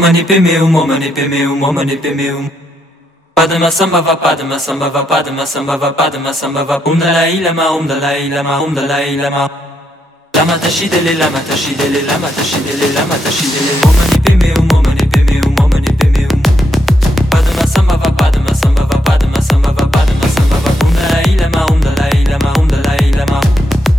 mani pemeum, o mani pemeum, o mani pemeum. Padma sambhava, padma sambhava, padma sambhava, padma sambhava. Um dalai lama, um dalai lama, um dalai lama. Lama tashidele, lama tashidele, lama tashidele, lama tashidele. O mani pemeum,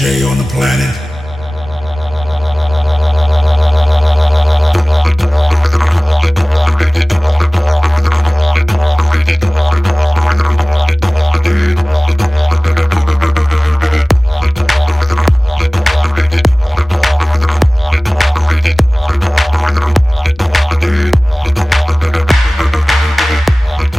On the planet.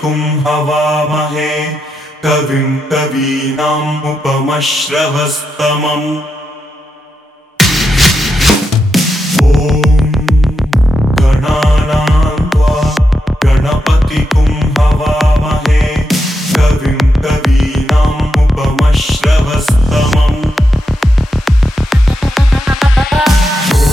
कुम्भवामहे कविम् कवीनाम् उपमश्रवस्तमम्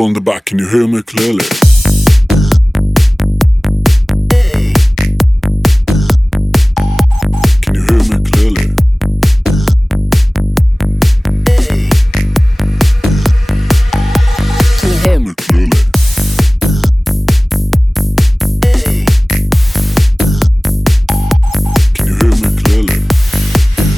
on the back and you hear me clearly.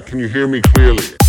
Can you hear me clearly?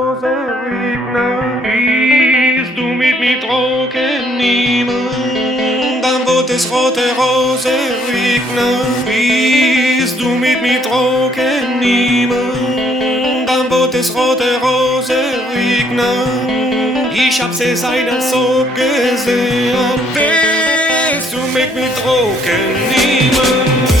can niemand